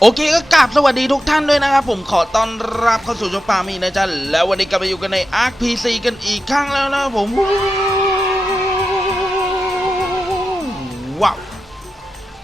โอเคก็กราบสวัสดีทุกท่านด้วยนะครับ ผมขอต้อนรับเข้าสู่ช่องปามีนะจ๊ะแล้ววันนี้กลับมาอยู่กันใน Arc PC กันอีกครั้งแล้วนะครับผม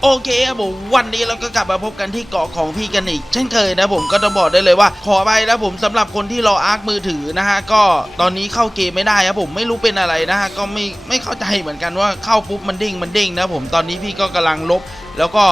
โอเคครับผมวันนี้เราก็กลับมาพบกันที่เกาะของพี่กันอีก เช่นเคยนะผมก็ต้องบอกได้เลยว่า ขอไปนะผมสำหรับคนที่รออาร์คมือถือนะฮะก็ตอนนี้เข้าเกมไม่ได้ครับผมไม่รู้เป็นอะไรนะฮะก็ไม่ไม่เข้าใจเหมือนกันว่าเข้าปุ๊บมันดิ้งมันดิ้งนะผมตอนนี้พี่ก็กำลังลบ แล้วก็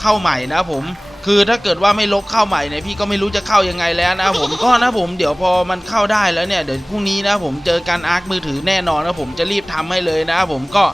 เข้าใหม่นะผมคือถ้าเกิดว่าไม่ลบเข้าใหม่เนี่ยพี่ก็ไม่รู้จะเข้ายังไงแล้วนะผมก็นะผมเดี๋ยวพอมันเข้าได้แล้วเนี่ยเดี๋ยวพรุ่งนี้นะผมเจอกันอาร์คมือถือแน่นอนนะผมจะรีบทำให้เลยนะผมก็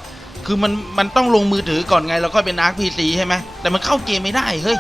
คือมันมันต้องลงมือถือก่อนไงแล้วค่อยเป็นอาร์คพีซีใช่ไหมแต่มันเข้าเกมไม่ได้เฮ้ย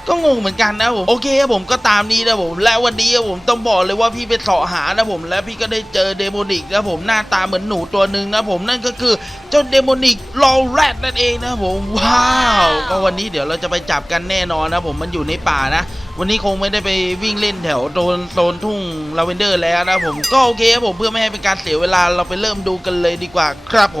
ก็งงเหมือนกันนะผมโอเคครับผมก็ตามนี้นะผม และวันนี้ครับผมต้องบอกเลยว่าพี่ไปเสาะหานะผมและพี่ก็ได้เจอเดโมนิกนะผมหน้าตาเหมือนหนูตัวหนึ่งนะผมนั่นก็คือเจ้าเดโมนิกลอแรดนั่นเองนะผมว้าวก็วันนี้เดี๋ยวเราจะไปจับกันแน่นอนนะผมมันอยู่ในป่านะวันนี้คงไม่ได้ไปวิ่งเล่นแถวโซนโซนทุ่งลาเวนเดอร์แล้วนะผมก็โอเคครับผมเพื่อไม่ให้เป็นการเสียเวลาเราไปเริ่มดูกันเลยดีกว่าครับผ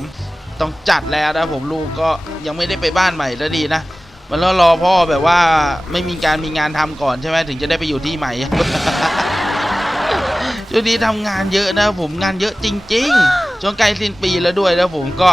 ม ต้องจัดแล้วนะผมลูกก็ยังไม่ได้ไปบ้านใหม่แล้วดีนะมันรอรอพ่อแบบว่าไม่มีการมีงานทำก่อนใช่ไหมถึงจะได้ไปอยู่ที่ใหม่ช่วงนี้ทำงานเยอะนะผมงานเยอะจริงๆช่วงใกล้สิ้นปีแล้วด้วยแล้วผมก็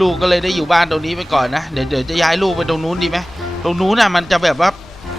ลูกก็เลยได้อยู่บ้านตรงนี้ไปก่อนนะเดี๋ยวเดี๋ยวจะย้ายลูกไปตรงนู้นดีไหมตรงนู้นน่ะมันจะแบบว่า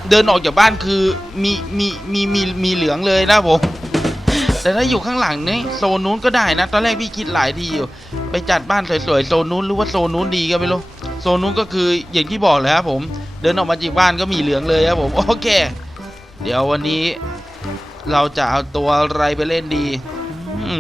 เดินออกจากบ้านคือมีมีมีมีมีเหลืองเลยนะผม แต่ถ้าอยู่ข้างหลังนี่โซนนู้นก็ได้นะ ตอนแรกพี่คิดหลายทีอยู่ ไปจัดบ้านสวยๆโซนนู้นหรือว่าโซนนู้นดีก็ไม่รู้โซนนู้นก็คืออย่างที่บอกเลยครับผม เดินออกมาจากบ้านก็มีเหลืองเลยครับผมโอเค เดี๋ยววันนี้ เราจะเอาตัวอะไรไปเล่นดี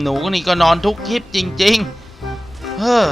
หนูนี่ก็นอนทุกคลิปจริง ๆ เฮ้อ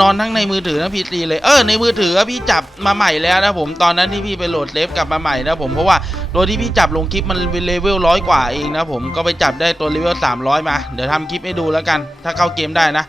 นอนทั้งในมือถือนะพีซีเลยเออในมือถือพี่จับมาใหม่แล้วนะผมตอนนั้นที่พี่ไปโหลดเลฟกลับมาใหม่นะผมเพราะว่าตัวที่พี่จับลงคลิปมันเป็นเลเวลร้อยกว่าเองนะผมก็ไปจับได้ตัวเลเวล300 มา เดี๋ยวทำคลิปให้ดูแล้วกัน ถ้าเข้าเกมได้นะ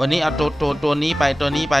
วันนี้เอาตัวตัวตัวนี้ไปตัวนี้ไป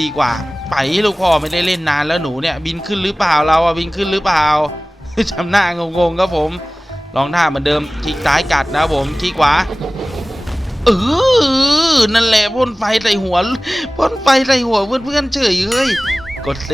ดีกว่า ไปลูกพ่อไม่ได้เล่นนานแล้วหนูเนี่ย บินขึ้นหรือเปล่าเราอะบินขึ้นหรือเปล่าจำหน้างงๆครับผม ลองท่าเหมือนเดิมคลิกซ้ายกัดนะผมคลิกขวา เออนั่นแหละพ่นไฟใส่หัวพ่นไฟใส่หัวเพื่อนๆเฉยเฮ้ยกด C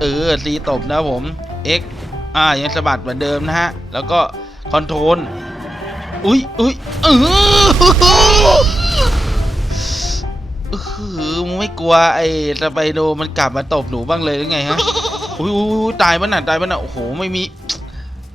เออ C ตบนะผม X อ่ายังสะบัดเหมือนเดิมนะฮะ แล้วก็คอนโทรลอุ้ยอุ้ยเออเออมึงไม่กลัวไอ้สไปโดมันกลับมาตบหนูบ้างเลยหรือไงฮะอุ้ยอุ้ยอุ้ยตายมันน่ะตายมันน่ะโอ้โหไม่มี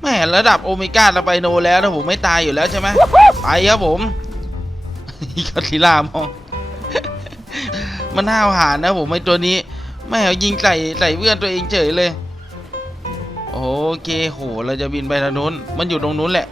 แม่ระดับโอเมก้าเราไปโนแล้วนะผมไม่ตายอยู่แล้วใช่ไหมไปครับผม ก็ทีลามอง มันห้าหาญนะผมไอตัวนี้แม่เอายิงใส่ใส่เพื่อนตัวเองเฉยเลย โอเคโห เราจะบินไปทางนู้น มันอยู่ตรงนู้นแหละ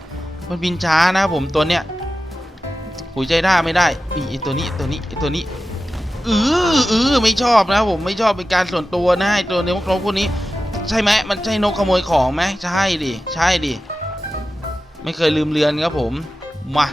มันบินช้านะผมตัวเนี้ยหูใจท่าไม่ได้อีไอตัวนี้ตัวนี้ไอตัวนี้เออเออไม่ชอบนะผมไม่ชอบเป็นการส่วนตัวนะไอตัวนกนกพวกนี้ ใช่ไหมมันใช่นกขโมยของไหมใช่ดิใช่ดิไม่เคยลืมเรือนครับผมมา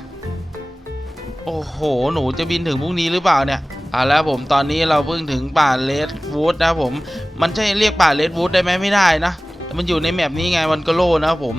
โอ้โห หนูจะบินถึงพรุ่งนี้หรือเปล่าเนี่ยอ่าแล้วผมตอนนี้เราเพิ่งถึงป่าเลดวูดนะผม มันใช่เรียกป่าเลดวูดได้ไหมไม่ได้นะ มันอยู่ในแมปนี้ไงวันกโลนะผม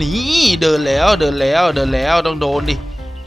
นี่เดินแล้วเดินแล้วเดินแล้วต้องโดนดิ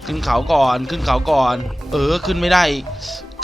ขึ้นเขาก่อนขึ้นเขาก่อน เออขึ้นไม่ได้อีก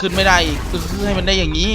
ขึ้นไม่ได้อีกเออให้มันได้อย่างนี้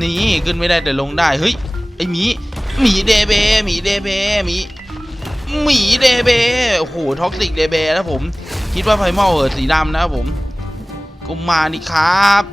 นี่ขึ้นไม่ได้แต่ลงได้เฮ้ยไอหมีหมีเดเบหมีเดเบหมีหมีเดเบโอ้โหท็อกซิกเดเบนะผม คิดว่าไฟมอลเหอสีดำนะครับผมก็มานี่ครับ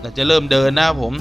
เราจะเริ่มเดินนะครับผม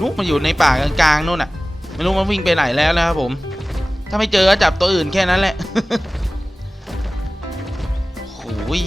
ลูกมันอยู่ในป่ากลางๆนู่นน่ะ ไม่รู้มันวิ่งไปไหนแล้วนะครับผม ถ้าไม่เจอก็จับตัวอื่นแค่นั้นแหละโอ้ย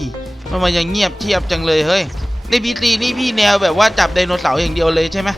มันมายังเงียบเทียบจังเลยเฮ้ย ในพีซีนี่พี่แนวแบบว่าจับไดโนเสาร์อย่างเดียวเลยใช่ไหม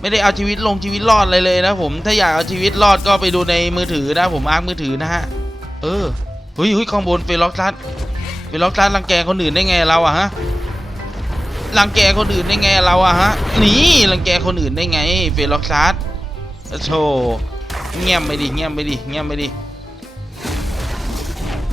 ไม่ได้เอาชีวิตลงชีวิตรอดอะไรเลยนะผม ถ้าอยากเอาชีวิตรอดก็ไปดูในมือถือนะผมอาร์มือถือนะฮะ เออเฮ้ยเฮ้ยข้างบนเฟล็อกซัส เฟล็อกซัสรังแกคนอื่นได้ไงเราอะฮะรังแกคนอื่นได้ไงเราอะฮะนี่รังแกคนอื่นได้ไงเฟล็อกซัสโธ่เงียบไปดิเงียบไปดิเงียบไปดิ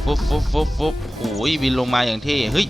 ฟุบฟุบฟุบฟุบโอ้ยบินลงมาอย่างเท่เฮ้ย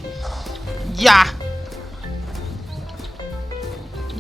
อย่า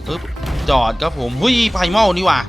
ปึ๊บจอดครับผมหุ้ยไพเมานี่ว่า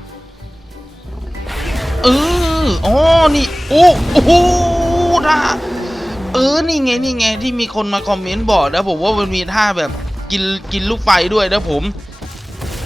เอออ๋อนี่โอ้โอ้โหท่า เออนี่ไงนี่ไงที่มีคนมาคอมเมนต์บอกนะผมว่ามันมีท่าแบบกินกินลูกไฟด้วยนะผม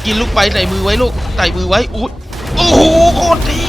กินลูกไฟใส่มือไว้ลูกใส่มือไว้อุ๊ยโอ้โหโคตรเท่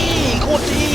โคตรเท่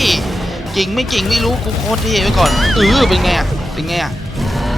เก่งไม่เก่งไม่รู้กูโคตรเท่ไว้ก่อนเออเป็นไงอะเป็นไงอะ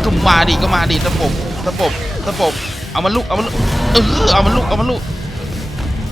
ก็มาดิก็มาดิตะปบตะปบตะปบเอามันลูกเอามันลูกเออเอามันลูกเอามันลูก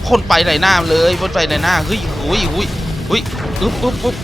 พ่นไฟใส่หน้าเลยพ่นไฟใส่หน้าเฮ้ยหุยหุยหุยอึ๊บอึ๊บอึ๊บ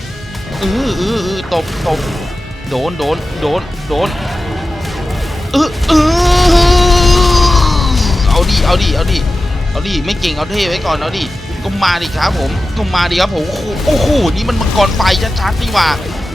เออเออเออตบตบ โดนโดนโดนโดนเออเออเอาดิเอาดิเอาดิเอาดิไม่เก่งเอาเท่ไว้ก่อนเอาดิก็มาดิครับผมก็มาดิครับผมโอ้โหนี่มันมังกรไฟชัดๆนี่ว่า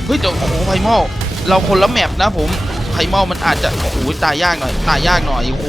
เฮ้ยเดี๋ยวโอ้โหไพมอลเราคนละแมปนะผมไพมอลมันอาจจะโอ้โหตายยากหน่อยตายยากหน่อยโอ้โห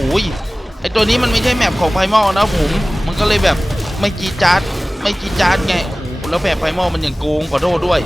ไอตัวนี้มันไม่ใช่แมปของไพมอลนะผมมันก็เลยแบบไม่จีจาร์ดไม่จีจาร์ดไงโอ้โหแล้วแบบไพมอลมันอย่างโกงขอโทษด้วย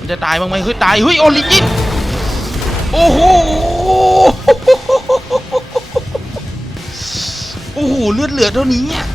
มันจะตายบ้างไหมเฮ้ยตายเฮ้ยออริจิน โอ้โห โอ้โห เลือดเหลือเท่านี้อะ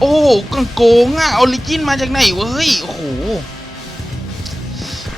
โอ้กังโกงอะออริจินมาจากไหนเฮ้ย โอ้โห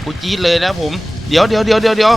กูจี๊ดเลยนะผม เดี๋ยวเดี๋ยวเดี๋ยวเดี๋ยวเดี๋ยว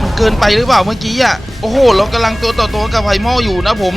มันเกินไปหรือเปล่าเมื่อกี้อะโอ้โห เรากำลังตัวต่อตัวกับไพมออยู่นะผม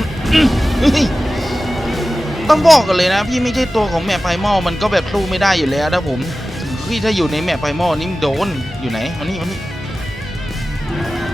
ต้องบอกกันเลยนะ พี่ไม่ใช่ตัวของแมปไพมอลมันก็แบบสู้ไม่ได้อยู่แล้วนะผมเฮ้ยถ้าอยู่ในแมปไพมอลนี่มันโดนอยู่ไหนมานี่มานี่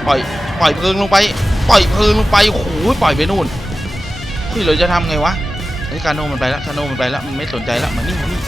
ปล่อยปล่อยเพลิงลงไป ปล่อยเพลิงลงไปโอ้โหปล่อยไปนู่นเฮ้ยเราจะทำไงวะไอ้ยคาโนมันไปแล้วคาโนมันไปแล้วมันไม่สนใจแล้วมานี่มานี่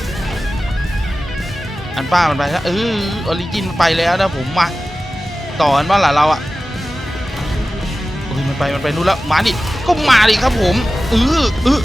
อันป้ามันไปแล้วเออออริจินมันไปแล้วนะผมมาต่อกันว่าล่ะเราอะเฮ้ยมันไปมันไปนู่นแล้วมาดิก็มาดิครับผมเออเออ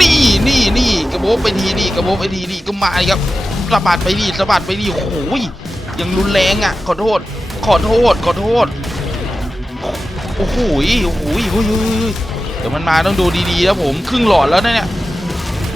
นี่นี่นี่กระโบกไปทีนี่กระโบกไปทีนี่ก็มาดิครับสะบัดไปดิสะบัดไปดิโอ้โหยังรุนแรงอะขอโทษ ขอโทษขอโทษ โอ้โหโอ้โหเฮ้ยเฮ้ยเดี๋ยวมันมาต้องดูดีๆแล้วผมครึ่งหลอดแล้วนะเนี่ย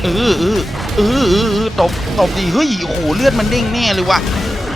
เออเออเออเออตบตบดีเฮ้ยโอ้โหเลือดมันเด้งแน่เลยว่ะ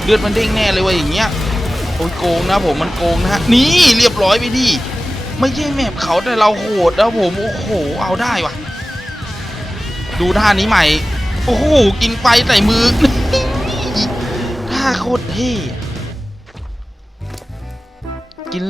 เลือดมันเด้งแน่เลยว่ะอย่างเงี้ยโอ้ยโกงนะผมมันโกงนะฮะนี่เรียบร้อยไปดิไม่ใช่แมปเขาแต่เราโหดนะผมโอ้โหเอาได้ว่ะ ดูท่านี้ใหม่ โอ้โหกินไฟใส่มือท่าโคตรเท่ กิน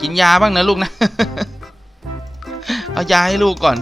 กินยาบ้างนะลูกนะ เอายาให้ลูกก่อน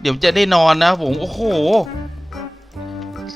เดี๋ยวจะได้นอนนะผมโอ้โห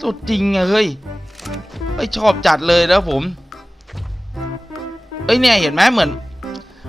สุดจริงอะเฮ้ยไอยชอบจัดเลยนะผม เอ้ยเนี่ยเห็นไหมเหมือน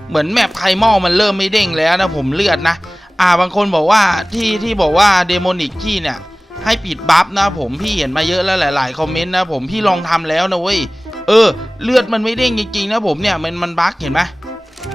เหมือนแมปไพมอลมันเริ่มไม่เด้งแล้วนะผมเลือดนะ อ่าบางคนบอกว่าที่ที่บอกว่าเดโมนิกที่เนี่ยให้ปิดบัฟนะผมพี่เห็นมาเยอะแล้วหลาย ๆ คอมเมนต์นะผมพี่ลองทำแล้วนะเว้ยเออ เลือดมันไม่เด้งจริงๆนะผมเนี่ยมันมันบั๊กเห็นไหม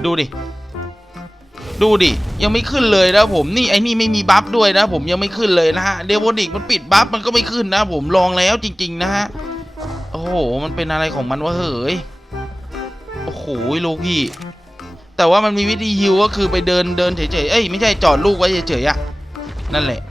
ดูดิ ดูดิ ยังไม่ขึ้นเลยนะผมนี่ไอ้นี่ไม่มีบัฟด้วยนะผมยังไม่ขึ้นเลยนะฮะเดโมนิกมันปิดบัฟมันก็ไม่ขึ้นนะผมลองแล้วจริง ๆ นะฮะโอ้โหมันเป็นอะไรของมันวะเฮ้ยโอ้โหลูกพี่ แต่ว่ามันมีวิธีฮิวก็คือไปเดินเดินเฉยๆเอ้ยไม่ใช่จอดลูกไว้เฉยๆอะนั่นแหละ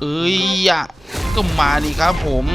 เอ้ยอะก็มาดิครับผม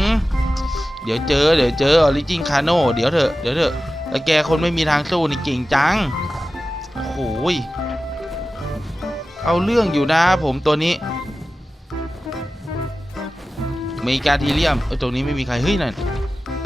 เดี๋ยวเจอเดี๋ยวเจอออริจินคาโนเดี๋ยวเถอะเดี๋ยวเถอะแต่แกคนไม่มีทางสู้นี่เก่งจัง ยเอาเรื่องอยู่นะผมตัวนี้เมกาทีเรียมเอ้ยตรงนี้ไม่มีใคร เฮ้ยนั่น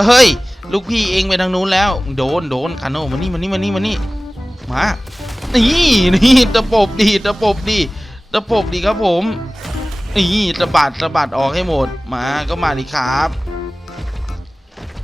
เฮ้ย ลูกพี่เองไปทางนู้นแล้ว โดนโดนคาโนมานี่มานี่มานี่มานี่มานี่นี่ตะปบดีตะปบดีตะปบดีครับผมนี่สะบัดสะบัดออกให้หมดมาก็มาดิครับ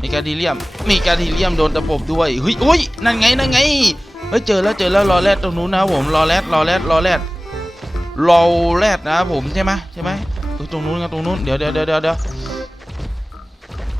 มีการดีเลียมมีการดีเลียมโดนตะปบด้วยเฮ้ยโอ้ยนั่นไงนั่นไง เฮ้ยเจอแล้วเจอแล้วรอแรดตรงนู้นนะครับผมรอแรดรอแรดรอแรดรอแรดนะครับผมใช่ไหมใช่ไหมตรงนู้นครับตรงนู้นเดี๋ยวเดี๋ยวเดี๋ยวเดี๋ยวเดี๋ยว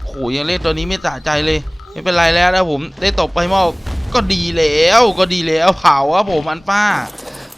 โหยังเล่นตัวนี้ไม่สะใจเลยไม่เป็นไรแล้วนะผมได้ตบไปมอบก็ดีแล้วก็ดีแล้วเผาครับผมอันป้า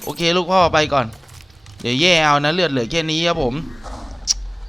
โอเคลูกพ่อไปก่อน เดี๋ยวแย่เอานะเลือดเหลือแค่นี้ครับผม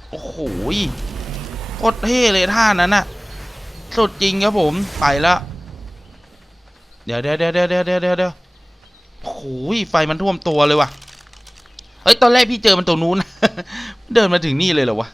โอ้โหโคตรเท่เลยท่านั้นน่ะสุดจริงครับผมไปแล้ว เดี๋ยวเดี๋ยวเดี๋ยวเดี๋ยวเดี๋ยวเดี๋ยวเดี๋ยวโอ้โหยไฟมันท่วมตัวเลยว่ะ เฮ้ย ตอนแรกพี่เจอมันตรงนู้น เดินมาถึงนี่เลยเหรอวะ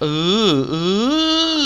เออเอ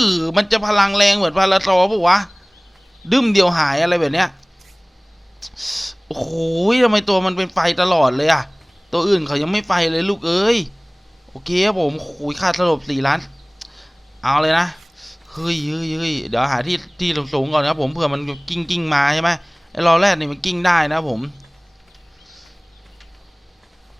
อ มันจะพลังแรงเหมือนพาราซอปะวะ ดึ้มเดียวหายอะไรแบบเนี้ย โอ้โหทำไมตัวมันเป็นไฟตลอดเลยอะตัวอื่นเขายังไม่ไฟเลยลูกเอ้ย โอเคครับผมโอ้ยค่าสลบสี่ล้าน เอาเลยนะ เฮ้ยเฮ้ยเฮ้ยเดี๋ยวหาที่ที่สูงๆก่อนครับผมเผื่อมันกิ้งกิ้งมาใช่ไหมไอ้รอแรกนี่มันกิ้งได้นะผม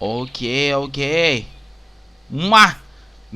โอเค โอเค มา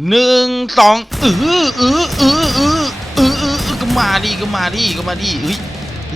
หนึ่งสองเออเออเออเออเออเออก็มาดิก็มาดิก็มาดิเฮ้ย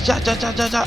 จ้าจ้าจ้าจ้าจ้า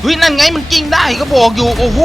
เฮ้ยนั่นไงมันกิ้งได้ก็บอกอยู่โอ้โห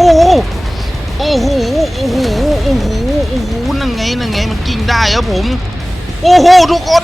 โอ้โหโอ้โหโอ้โหโอ้โหนั่นไงนั่นไงมันกิ้งได้ครับผม โอ้โหทุกคน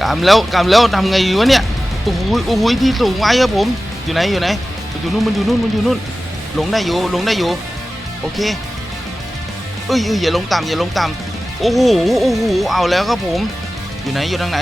กำแล้วกำแล้วทำไงอยู่วะเนี่ยโอ้โหโอ้โหที่สูงไว้ครับผมอยู่ไหนอยู่ไหนมันอยู่นู่นมันอยู่นู่นมันอยู่นู่นลงได้อยู่ลงได้อยู่โอเคเอ้ยเอ้ยอย่าลงต่ำอย่าลงต่ำโอ้โหโอ้โหเอาแล้วครับผม อยู่ไหนอยู่ทางไหน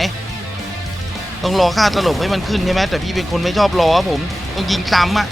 ต้องรอค่าตลบให้มันขึ้นใช่ไหมแต่พี่เป็นคนไม่ชอบรอครับผมต้องยิงซ้ำอะ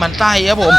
มันไส้ครับผม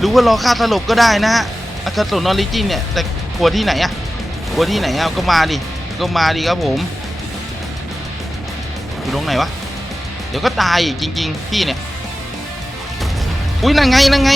รือว่ารอค่าตลบก็ได้นะฮะอากาศนอริจินเนี่ยแต่กลัวที่ไหนอะ กลัวที่ไหนเอะก็มาดิ ก็มาดิครับผม อยู่ตรงไหนวะ เดี๋ยวก็ตายอีกจริง ๆ พี่เนี่ย อุ้ยนั่นไงนั่นไง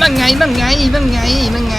นั่นไงนั่นไงนั่นไงนั่นไง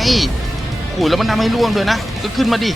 ขู่แล้วมันทำให้ล่วงด้วยนะ ก็ขึ้นมาดิ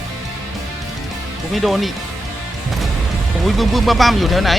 ผมไม่โดนอีกโอ้ยบึ้มบึ้มบ้าบ้ามอยู่แถวไหน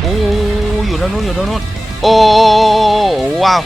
โอ้อยู่ทางนู้นอยู่ทางนู้น โอ้ว้าว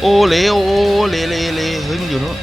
โอ้เลโอ้เลเลเลเฮ้ยมันอยู่นู้น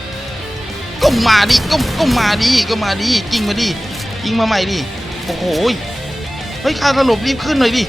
ก็มาดิก็ก็มาดิก็มาดิยิงมาดิยิงมาใหม่ดิโอ้โหเฮ้ยค่าสลบรีบขึ้นหน่อยดิ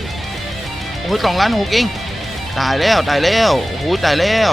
โอ้ยสองล้านหกเองตายแล้วตายแล้วโอ้โหตายแล้ว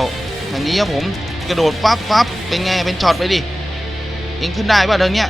ทางนี้ครับผมกระโดดฟับฟับเป็นไงเป็นช็อตไปดิเองขึ้นได้ป่ะทางเนี้ย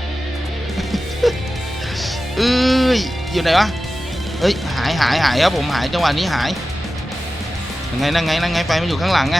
เอ้ยอยู่ไหนวะเฮ้ยหายหายหายครับผมหายจังหวะนี้หายยังไงนั่งไงนั่งไงไฟมันอยู่ข้างหลังไง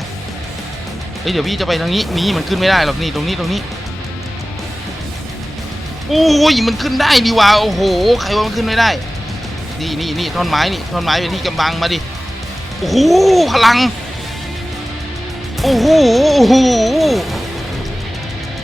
เฮ้ยเดี๋ยวพี่จะไปทางนี้นี่มันขึ้นไม่ได้หรอกนี่ตรงนี้ตรงนี้ โอ้ยมันขึ้นได้ดีว่าโอ้โห ใครว่ามันขึ้นไม่ได้ นี่นี่นี่ท่อนไม้นี่ท่อนไม้เป็นที่กำบังมาดิโอ้โหพลัง โอ้โหโอ้โห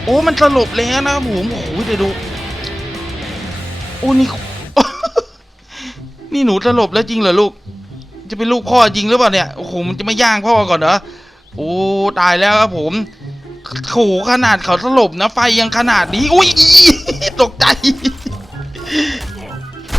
โอ้มันสลบแล้วนะผมโอ้โหเดี๋ยวดูโอ้นี่นี่หนูสลบแล้วจริงเหรอลูก จะเป็นลูกพ่อจริงหรือเปล่าเนี่ยโอ้โหมันจะไม่ย่างพ่อก่อนเหรอโอ้ตายแล้วครับผม โหขนาดเขาสลบนะไฟยังขนาดนี้ อุ้ยตกใจ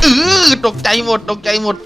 เออตกใจหมดตกใจหมด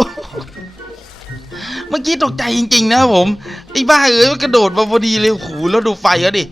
เมื่อกี้ตกใจจริง ๆ นะครับผมไอ้บ้าเอ้ยมันกระโดดมาพอดีเลยโอ้โหแล้วดูไฟเขาดิ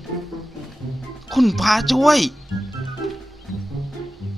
คุณพาช่วย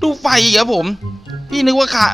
ดูไฟครับผม พี่นึกว่าขาย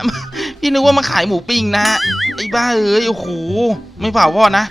พี่นึกว่ามาขายหมูปิ้งนะไอ้บ้าเอ้ยโอ้โหไม่เผาพ่อนะ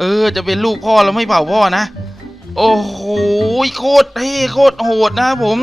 เออ จะเป็นลูกพ่อแล้วไม่เผาพ่อนะ โอ้โหโคตรเท่โคตรโหดนะครับผม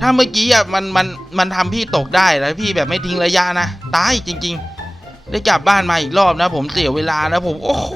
ถ้าเมื่อกี้อะมันมันมันทำพี่ตกได้แล้วพี่แบบไม่ทิ้งระยะนะ ตายจริง ๆ ได้กลับบ้านมาอีกรอบนะ ผมเสียเวลานะผม โอ้โห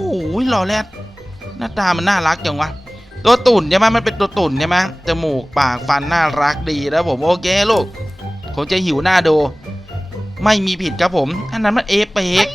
รอแรดหน้าตามันน่ารักจังวะตัวตุ่นใช่ไหมมันเป็นตัวตุ่นใช่ไหมจมูกปากฟันน่ารักดีนะผมโอเคลูกคงจะหิวหน้าดู ไม่มีผิดครับผมอันนั้นมันเอฟเปก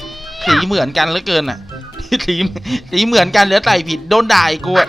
สีเหมือนกันเหลือเกินอะ สีสีเหมือนกันเหลือใส่ผิดโดนด่าอีกกูอะ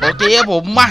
โอเคครับผมมา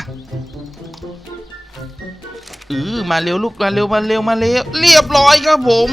เออมาเร็วลูกมาเร็วมาเร็วมาเร็วเรียบร้อยครับผม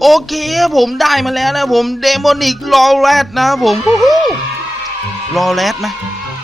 โอเคครับผมได้มาแล้วนะผมเดมอนิกลอแรดนะผมลอแรดไหม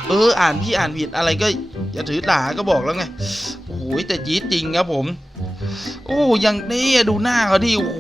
เอออ่านพี่อ่านผิดอะไรก็อย่าถือด่าก็บอกแล้วไงโอ้ยแต่จี๊ดจริงครับผม โอ้ยังนี่ดูหน้าเขาดิโอ้โ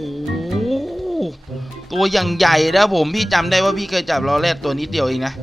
ตัวอย่างใหญ่นะผมพี่จำได้ว่าพี่เคยจับลอแรดตัวนิดเดียวเองนะ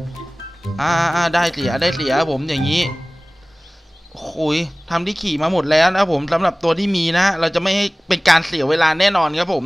อ่าอ่าได้เสียได้เสียผมอย่างนี้โอ้ยทำที่ขี่มาหมดแล้วนะผมสำหรับตัวที่มีนะ เราจะไม่ให้เป็นการเสียเวลาแน่นอนครับผม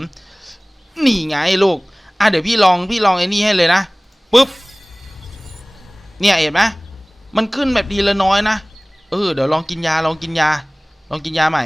นี่ไงลูกอะเดี๋ยวพี่ลองพี่ลองไอ้นี่ให้เลยนะปุ๊บเนี่ยเห็นไหมมันขึ้นแบบทีละน้อยนะเออเดี๋ยวลองกินยาลองกินยา ลองกินยาใหม่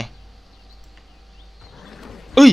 เอ้ย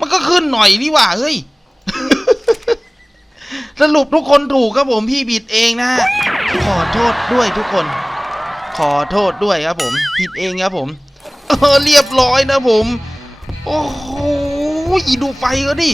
มันก็ขึ้นหน่อยนี่หว่าเฮ้ย สรุปทุกคนถูกครับผมพี่ผิดเองนะ ขอโทษด้วยทุกคน ขอโทษด้วยครับผม ผิดเองครับผม เออเรียบร้อยนะผม โอ้โหดูไฟก็ดิ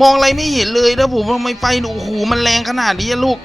มองอะไรไม่เห็นเลยนะผมทำไมไฟโอ้โหมันแรงขนาดนี้ลูก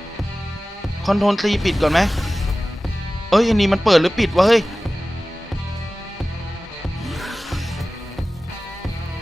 คอนโทรลซีปิดก่อนไหมเอ้ยอันนี้มันเปิดหรือปิดวะเฮ้ย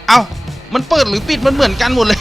เอามันเปิดหรือปิดมันเหมือนกันหมดเลย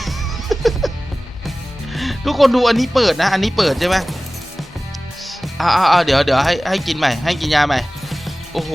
ทุกคนดูอันนี้เปิดนะ อันนี้เปิดใช่ไหมอ้าวอ้าวเดี๋ยวเดี๋ยวให้ให้กินใหม่ ให้กินยาใหม่ โอ้โห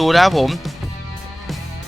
ดูนะผม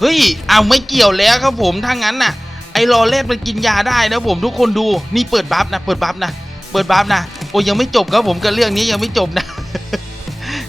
เฮ้ย เอาไม่เกี่ยวแล้วครับผม ถ้างั้นน่ะ ไอ้รอเล่มันกินยาได้นะผมทุกคนดู นี่เปิดบัฟนะ เปิดบัฟนะ เปิดบัฟนะ โอ้ยังไม่จบครับผมกับเรื่องนี้ยังไม่จบนะ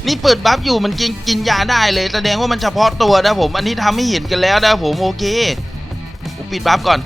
นี่เปิดบัฟอยู่มันกินกินยาได้เลย แสดงว่ามันเฉพาะตัวนะผม อันนี้ทำให้เห็นกันแล้วนะผมโอเคผมปิดบัฟก่อน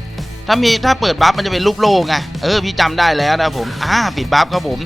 ถ้ามีถ้าเปิดบัฟมันจะเป็นรูปโลกไงเออพี่จำได้แล้วนะผมอ่าปิดบัฟครับผม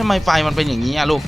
ทำไมไฟมันเป็นอย่างนี้อะลูก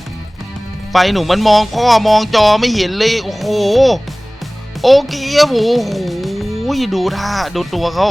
ไฟหนูมันมองพ่อมองจอไม่เห็นเลยโอ้โหโอเคครับผมโอ้โหดูท่าดูตัวเขา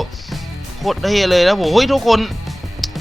โคตรเท่เลยนะผมเฮ้ยทุกคน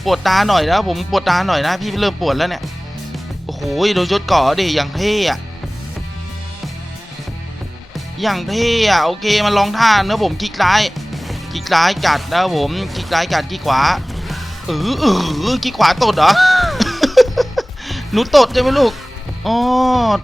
ปวดตาหน่อยนะผมปวดตาหน่อยนะพี่เริ่มปวดแล้วเนี่ยโอ้โหดูชุดเกาะดิอย่างเท่อะอย่างเท่อะโอเคมาลองท่านะผมคลิกซ้าย คลิกซ้ายกัดนะครับผมคลิกซ้ายกัดคลิกขวาเออเออคลิกขวาตดเหรอหนูตดใช่ไหมลูกอ๋อ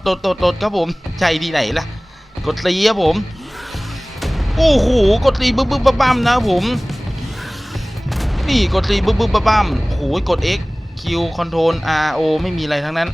ตดตดตดครับผมใจที่ไหนล่ะ กดตีครับผมโอ้โหกดตีบึ้มบึ้มบ้ามนะครับผม นี่กดตีบึ้มบึ้มบ้ามโอ้โหกด X Q Control R O ไม่มีอะไรทั้งนั้น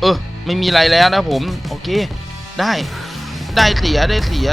เออไม่มีอะไรแล้วนะผม โอเค ได้ได้เสียได้เสีย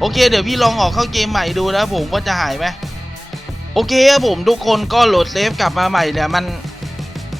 โอเค เดี๋ยวพี่ลองออกเข้าเกมใหม่ดูนะผมว่าจะหายไหมโอเคครับผมทุกคนก็โหลดเซฟกลับมาใหม่เนี่ยมัน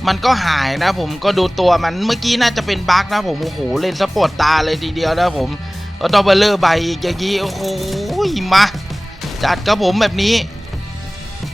มันก็หายนะผมก็ดูตัวมันเมื่อกี้น่าจะเป็นบั๊กนะผมโอ้โหเล่นสปอร์ตตาเลยทีเดียวนะผมก็ต้องไปเลอร์ใบอีกอย่างนี้โอ้โหมาจัดครับผมแบบนี้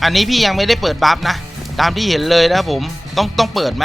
อันนี้พี่ยังไม่ได้เปิดบัฟนะ ตามที่เห็นเลยนะผมต้องต้องเปิดไหม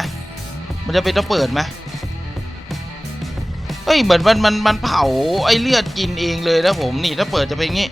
มันจะเป็นต้องเปิดไหม เฮ้ยเหมือนมันมันมันเผาไอเลือดกินเองเลยนะผมนี่ถ้าเปิดจะเป็นงี้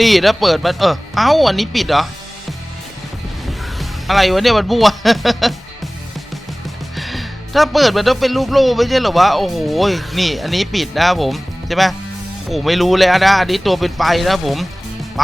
นี่ถ้าเปิดมันเออเอ้าอันนี้ปิดเหรออะไรวะเนี่ยมันมั่วถ้าเปิดมันต้องเป็นรูปโล่ไม่ใช่เหรอวะโอ้โหนี่ อันนี้ปิดนะครับผมใช่ไหมโอ้ไม่รู้เลยนะอันนี้ตัวเป็นไฟนะผม ไป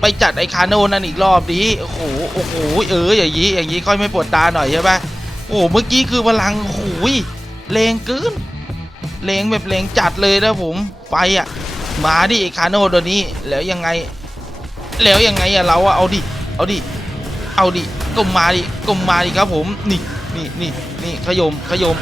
ไปจัดไอคาโนนั่นอีกรอบดีโอ้โหโอ้โหเอออย่างนี้อย่างนี้ค่อยไม่ปวดตาหน่อยใช่ไหมโอ้เมื่อกี้คือพลังโอ้ หแรงเกินแรงแบบแรงจัดเลยนะผมไฟอะ มาดิคาโนตัวนี้แล้วยังไง แล้วยังไงอะเราอะเอาดิเอาดิเอาดิก็มาดิก็มาดิครับผมนี่นี่นี่นี่ขยมขยม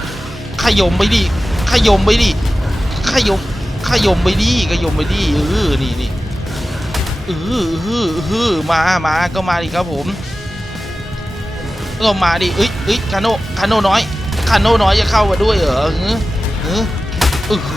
ขยมไปดิขยมไปดิขยมขยมไปดิขยมไปดิเออนี่นี่เออเออเออมามาก็มาดิครับผมก็มาดิเอ้ยเอ้ยคาโนคาโนน้อย คาโน่น้อยจะเข้ามาด้วยเหรอเออเออโอ้โห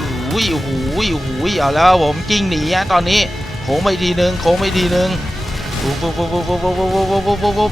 โอ้โหโอ้โหเอาแล้วผมกิ้งหนีอะตอนนี้โค้งไปทีนึงโค้งไปทีนึงปุ๊บปุ๊บปุ๊บปุ๊บปุ๊บปุ๊บปุ๊บปุ๊บปุ๊บปุ๊บ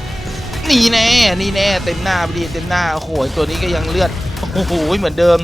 นี่แน่นี่แน่เต็มหน้าไปดีเต็มหน้าโอ้โหตัวนี้ก็ยังเลือดโอ้โหเหมือนเดิม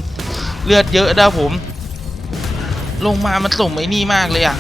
เลือดเยอะนะผม ลงมามันส่งไอ้นี่มากเลยอะ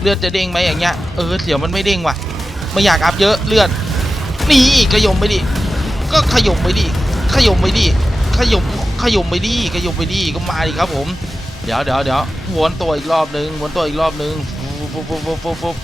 เลือดจะเด้งไหมอย่างเงี้ยเออเสียวมันไม่เด้งว่ะไม่อยากอัพเยอะเลือดนี่ขยมไปดิก็ขยมไปดิ ขยมไปดิขยมขยมไปดิขยมไปดิก็มาดิครับผม เดี๋ยวเดี๋ยวเดี๋ยววนตัวอีกรอบนึงวนตัวอีกรอบนึงปุ๊บปุ๊บปุ๊บปุ๊บปุ๊บ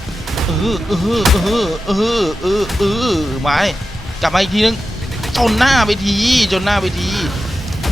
เออเออเออเออเออเออไม้กลับมาอีกทีนึงจนหน้าไปทีจนหน้าไปที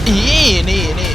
อีนี่นี่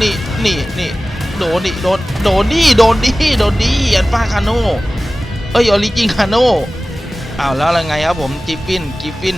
นี่นี่นี่โดนดิโดนโดนดิโดนดิโดนดิอันฟ้าคาโน่เอ้ยออริจินคาโน่อ้าวแล้วอะไรไงครับผมกิฟฟินกิฟฟิน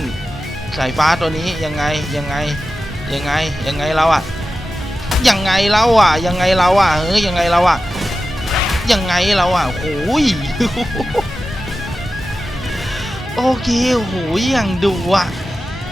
สายฟ้าตัวนี้ยังไงยังไงยังไงยังไงเราอะยังไงเราอะยังไงเราอะเออยังไงเราอะยังไงเราอะโอ้ยโอเคโอ้โหยังดูอะ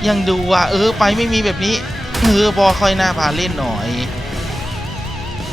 ยังดูอะเออไปไม่มีแบบนี้เออพอค่อยหน้าพาเล่นหน่อย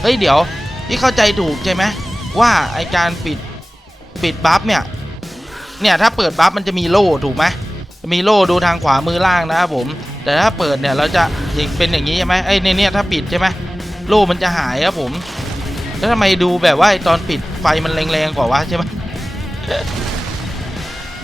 เฮ้ยเดี๋ยวที่เข้าใจถูกใช่ไหมว่าไอการปิดปิดบัฟเนี่ยเนี่ยถ้าเปิดบัฟมันจะมีโล่ถูกไหม มีโล่ดูทางขวามือล่างนะครับผม แต่ถ้าเปิดเนี่ยเราจะเป็นอย่างนี้ใช่ไหมไอ้ในเนี่ยถ้าปิดใช่ไหมโล่มันจะหายครับผม แล้วทำไมดูแบบว่าตอนปิดไฟมันแรงๆกว่าวะใช่ไหม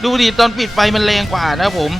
ดูดิตอนปิดไฟมันแรงกว่านะผม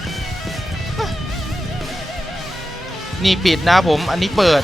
นี่ปิดนะผม อันนี้เปิด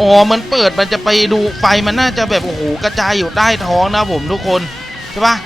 อ๋อมันเปิดมันจะไปดูไฟมันน่าจะแบบโอ้โหกระจายอยู่ใต้ท้องนะผมทุกคนใช่ปะ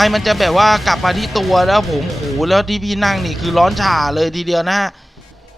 ไฟมันจะแบบว่ากลับมาที่ตัวแล้วผมโอ้โหแล้วที่พี่นั่งนี่คือร้อนฉ่าเลยทีเดียวนะ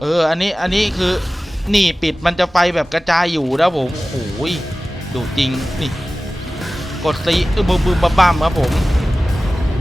เอออันนี้อันนี้คือนี่ปิดมันจะไฟแบบกระจายอยู่นะผมโอ้โหดูจริงนี่กดซีบึมบึมบ้ามครับผม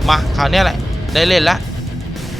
มาคราวเนี้ยแหละ ได้เล่นละ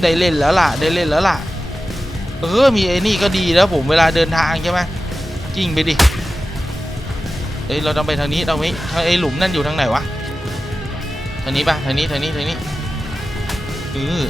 ได้เล่นแล้วล่ะได้เล่นแล้วล่ะ เออมีไอ้นี่ก็ดีแล้วผมเวลาเดินทางใช่ไหมกิ้งไปดิเอ้ยเราต้องไปทางนี้เราไม่ทางไอ้หลุมนั่นอยู่ทางไหนวะางนี้ปะทางนี้ทางนี้ทางนี้เออ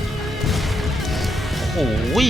โอ้ย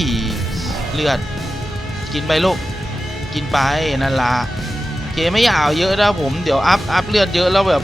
เลือด กินไปลูกกินไปนั่นละเคไม่อยากเอาเยอะนะผมเดี๋ยวอัพอัพเลือดเยอะแล้วแบบ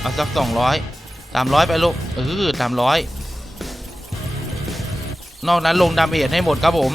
เอาสักสองร้อยสามร้อยไปลูกเออสามร้อยนอกนั้นลงดาเมจให้หมดครับผม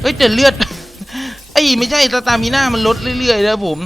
เฮ้ยแต่เลือดไอ้ยไม่ใช่สตามิน่ามันลดเรื่อยๆนะผม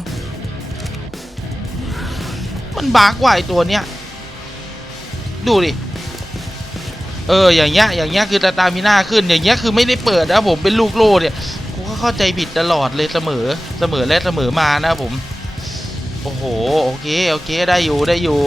มันบากกว่าไอตัวเนี้ยดูดิเอออย่างเงี้ยอย่างเงี้ยคือสตามิน่าขึ้นอย่างเงี้ยคือไม่ได้เปิดนะผมเป็นลูกโล่เนี่ยกูก็เข้าใจผิดตลอดเลยเสมอเสมอและเสมอมานะผมโอ้โหโอเคโอเคได้อยู่ได้อยู่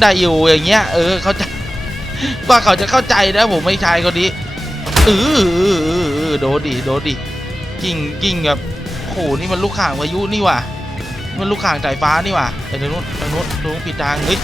ได้อยู่อย่างเงี้ยเออเขาใจว่าเขาจะเข้าใจนะผมไม่ชายคนนี้เออเอโดนดิโดนดิกิ่งกิ่งแบบโอ้โหนี่มันลูกข่างวายุนี่ว่ะ มันลูกข่างสายฟ้านี่ว่ะไปทางนู้นทางนู้นตรงผิดทางเฮ้ย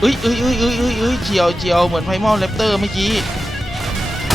เอ้ยเอ้ยเอ้ยเอ้ยเอ้ยเอ้ยเจียวเจียวเหมือนไพมอลแรปเตอร์เมื่อกี้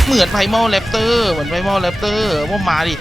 เหมือนไพมอลแรปเตอร์เหมือนไพมอลแรปเตอร์ว่ามาดิ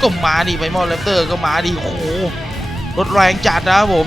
ก็มาดิไพมอลแรปเตอร์ก็มาดิโอ้โหรถแรงจัดนะครับผม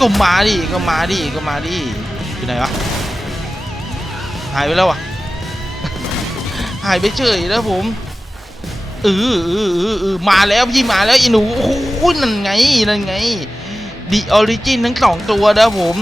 ก็มาดิก็มาดิก็มาดิอยู่ไหนวะหายไปแล้วอะหายไปเฉยแล้วผม เออเออเออเออมาแล้วพี่มาแล้วอีหนูโอ้โหนั่นไงนั่นไงดิออริจินทั้งสองตัวนะผม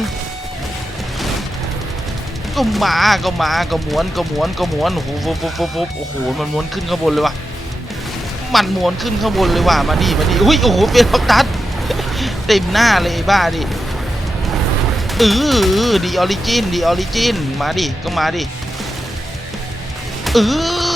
ก็มาก็มาก็ม้วนก็ม้วนก็ม้วนโอ้โหฟุบฟุบฟุบโอ้โหมันม้วนขึ้นข้างบนเลยว่ะมันม้วนขึ้นข้างบนเลยว่ะมาดิมาดิอุ้ยโอ้โหเป็นล็อกตัดเต็มหน้าเลยบ้าดิเออดีออริจินดีออริจินมาดิก็มาดิเออ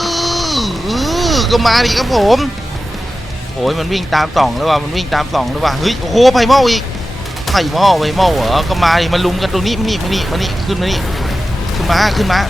ออก็มาดิครับผมโอ้ยมันวิ่งตามต่องแล้วว่ะมันวิ่งตามต่องแล้วว่ะเฮ้ยโอ้โหไผ่เมาอีกไผ่เมาไผ่เมาเหรอก็มาดิมาลุมกันตรงนี้มานี่มานี่มานี่ขึ้นมานี่ขึ้นมาขึ้นมา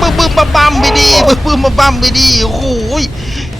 บึ้มบึ้มบัมบัมไปดิบึ้มบึ้มบัมบัมไปดิโอ้โห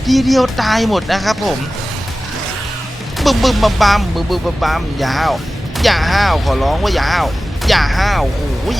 ทีเดียวตายหมดนะครับผมบึ้มบึ้มบัมบัมบึ้มบึ้มบัมบัมอย่าห้าวอย่าห้าวขอร้องว่าอย่าห้าวอย่าห้าวโอ้ย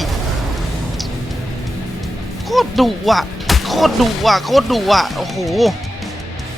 โคตรดุอะ โคตรดุอะโคตรดุอะโอ้โห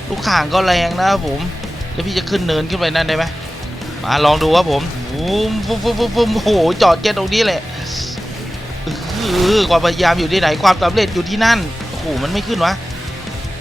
ลูกข่างก็แรงนะครับผมเดี๋ยวพี่จะขึ้นเนินขึ้นไปนั่นได้ไหมมาลองดูครับผมฟูมฟูมฟูมฟูมโอ้โหจอดแค่ตรงนี้แหละความพยายามอยู่ที่ไหนความสำเร็จอยู่ที่นั่นโอ้โหมันไม่ขึ้นวะ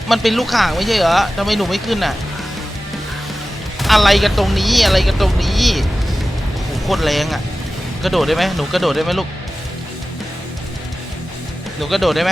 มันเป็นลูกข่างไม่ใช่เหรอทำไมหนูไม่ขึ้นอะ อะไรกันตรงนี้อะไรกันตรงนี้โอ้โหโคตรแรงอะ กระโดดได้ไหมหนูกระโดดได้ไหมลูกหนูกระโดดได้ไหม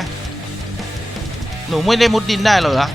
หนูไม่ได้มุดดินได้หรอเหรอ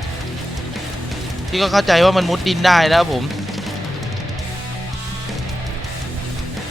พี่ก็เข้าใจว่ามันมุดดินได้นะครับผม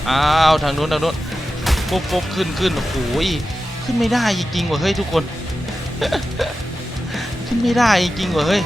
อ้าวทางนู้นทางนู้นปุ๊บปุ๊บขึ้นขึ้นโอ้โหยขึ้นไม่ได้จริงๆว่ะเฮ้ยทุกคน ขึ้นไม่ได้จริงๆว่ะเฮ้ย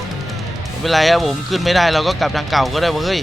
ไม่เป็นไรครับผมขึ้นไม่ได้เราก็กลับทางเก่าก็ได้เวะเฮ้ย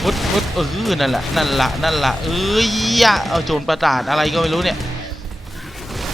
พุดพุดเออนั่นแหละนั่นละนั่นละเอ้ยอะเอาโจรประสาทอะไรก็ไม่รู้เนี่ย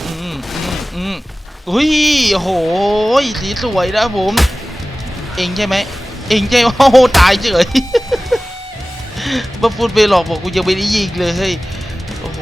อืมอืมอืม อุ้ยโหสีสวยนะผม เองใช่ไหมเองใช่โอ้โหตายเฉยมาพูดไปหลอกบอกกูยังไม่ได้ยิงเลยเฮ้ยโอ้โห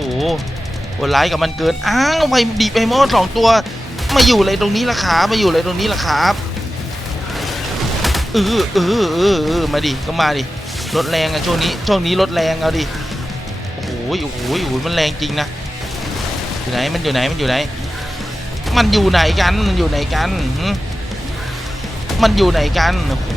โหดร้ายกับมันเกินอ้าวไปดีไปมอดสองตัวมาอยู่อะไรตรงนี้ล่ะครับมาอยู่อะไรตรงนี้ล่ะครับเออเออเออเออมาดิก็มาดิรถแรงอะช่วงนี้ช่วงนี้รถแรงเอาดิโอ้โหโอ้โหโอ้โหมันแรงจริงนะอยู่ไหนมันอยู่ไหนมันอยู่ไหน มันอยู่ไหนกัน มันอยู่ไหนกัน มันอยู่ไหนกัน โอ้โห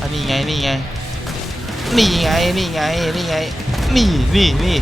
อันนี้ไง นี่ไง นี่ไง นี่ไง นี่ไง นี่นี่นี่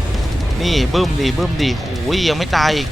นี่บึ้มดิบึ้มดิโอ้ยยังไม่ตายอีก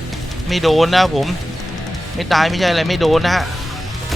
ไม่โดนนะผม ไม่ตายไม่ใช่อะไรไม่โดนนะฮะ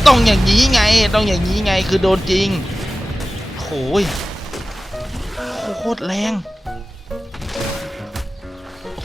ต้องอย่างนี้ไง ต้องอย่างนี้ไง คือโดนจริงโอ้ยโคตรแรง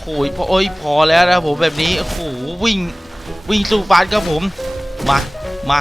โอ้ยพอโอ้ยพอแล้วนะผมแบบนี้โอ้โหวิ่งวิ่งสู้ฟัดครับผมมามา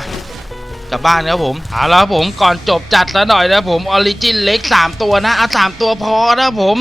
กลับบ้านครับผมเอาแล้วผมก่อนจบจัดซะหน่อยนะผมออริจินเล็กสามตัวนะเอาสามตัวพอนะผม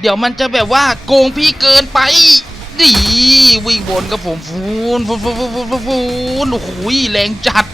เดี๋ยวมันจะแบบว่าโกงพี่เกินไปดีวิ่งบนกับผมฟูนฟูนฟูนฟูนฟูนฟูนฟูนโอ้โหแรงจัด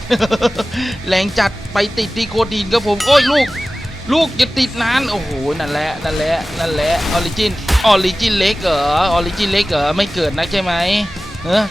แรงจัดไปติดที่โคดินครับผมโอ้ยลูก ลูกอย่าติดนานโอ้โหนั่นแหละนั่นแหละนั่นแหละออริจินออริจินเล็กเหรอออริจินเล็กเหรอไม่เกิดนะใช่ไหมเออ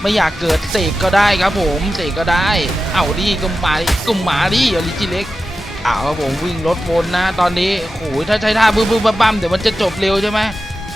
ไม่อยากเกิดเสกก็ได้ครับผมเสกก็ได้ เอาดิก็มาดิก็มมาดิออริจินเล็กเอาครับผมวิ่งรถวนนะ ตอนนี้โอ้โหถ้าใช้ท่าบึ้มบึ้มบั้มๆเดี๋ยวมันจะจบเร็วใช่ไหม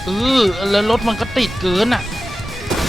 เออแล้วรถมันก็ติดเกินอะ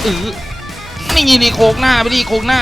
เออนี่นี่โคกหน้าไปดิโคกหน้า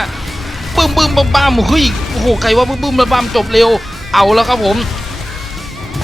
บึ้มบึ้มบัมบัมเฮ้ยโอ้โหใครว่าบึ้มบึ้มบัมบัมจบเร็ว เอาแล้วครับผม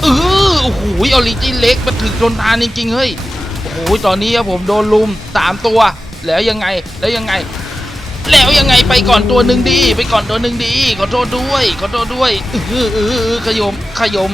เออโอ้โหออริจินเล็กมันถึงโดนทานจริงๆเฮ้ยโอ้โหตอนนี้ครับผมโดนลุมสามตัว แล้วยังไงแล้วยังไง แล้วยังไงไปก่อนตัวหนึ่งดี ไปก่อนตัวหนึ่งดีขอโทษด้วยขอโทษด้วยเออเออเออขยมขยม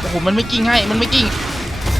โอ้โหมันไม่กิ้งให้มันไม่กิ้ง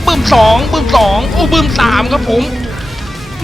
บึ้มสองบึ้มสองโอ้บึ้มสามครับผม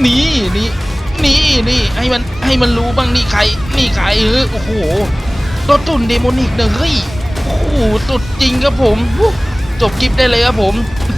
นี่นี่นี่นี่ให้มันให้มันรู้บ้างนี่ใคร นี่ใครเออโอ้โหตัวตุ่นเดโมนิกเนอะเฮ้ยโอ้โหสุดจริงครับผมวู้ จบคลิปได้เลยครับผม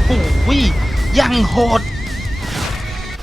โอ้โหยังโหด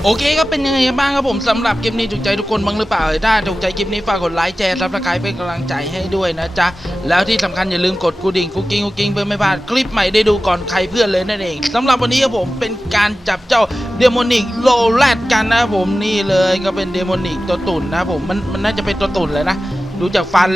โอเคก็เป็นยังไงบ้างครับผมสำหรับคลิปนี้ถูกใจทุกคนบ้างหรือเปล่าถ้าถูกใจคลิปนี้ฝากกดไลค์แชร์ซับสไครเป็นกำลังใจให้ด้วยนะจ๊ะแล้วที่สำคัญอย่าลืมกดกระดิ่งกุ๊กกิ้งกุ๊กกิ้งเพื่อไม่พลาดคลิปใหม่ได้ดูก่อนใครเพื่อนเลยนั่นเองสำหรับวันนี้ครับผมเป็นการจับเจ้าเดโมนิกโลแรดกันนะครับผมนี่เลยก็เป็นเดโมนิกตัวตุ่นนะครับผมมันมันน่าจะเป็นตัวตุ่นเลยนะดูจากฟัน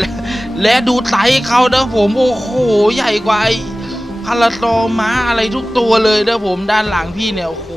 และดูไซส์เขานะผมโอ้โหใหญ่กว่าไอ พาราโตม้าอะไรทุกตัวเลยนะผมด้านหลังพี่เนี่ยโอ้โห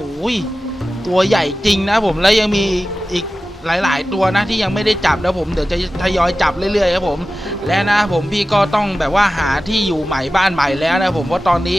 ตัวใหญ่จริงนะผมแล้วยังมีอีกหลาย ๆ ตัวนะที่ยังไม่ได้จับนะผมเดี๋ยวจะทยอยจับเรื่อยๆครับผม และนะผมพี่ก็ต้องแบบว่าหาที่อยู่ใหม่บ้านใหม่แล้วนะผมเพราะตอนนี้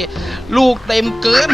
ลูกเต็มเกิน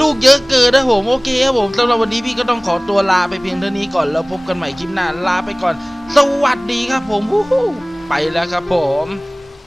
ลูกเยอะเกินนะผมโอเคครับผมสำหรับวันนี้พี่ก็ต้องขอตัวลาไปเพียงเท่านี้ก่อนแล้วพบกันใหม่คลิปหน้าลาไปก่อน สวัสดีครับผมไปแล้วครับผม